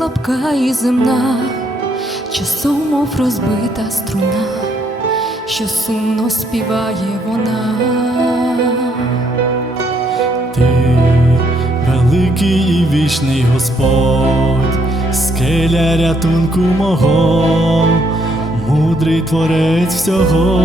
слабка і земна, часом мов розбита струна, що сумно співає вона. Ти великий і вічний Господь, скеля рятунку мого, мудрий творець всього.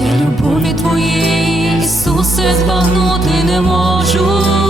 Я любові твоєї, Ісусе, збагнути не можу.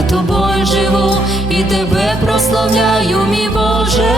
Я тобою живу і тебе прославляю, мій Боже.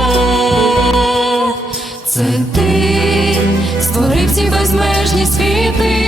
Це ти створив ці безмежні світи,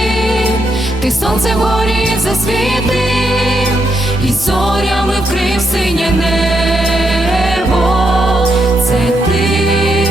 ти сонце вгорі засвітив, і зорями вкрив синє небо. Це ти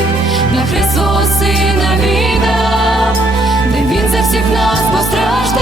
на Христос сина віддав, де він за всіх нас постраждав,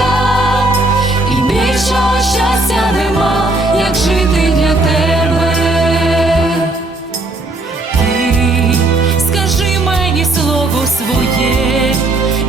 своє,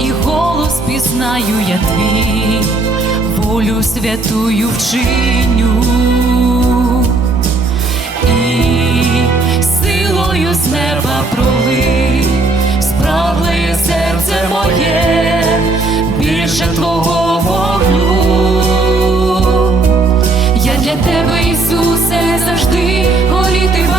і голос пізнаю я твій, волю святую вчиню.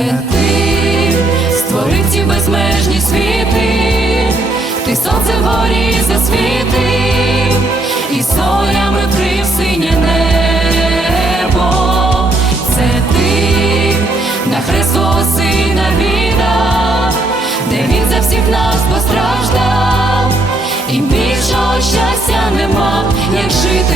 Це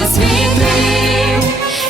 засвітив,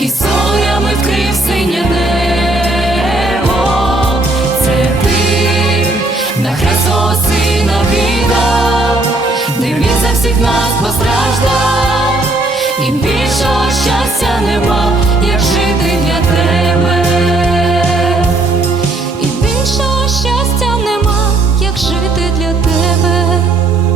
і зорями вкрив синє небо. Це ти на Христос сина віда, не він за всіх нас постраждав, і більшого щастя нема,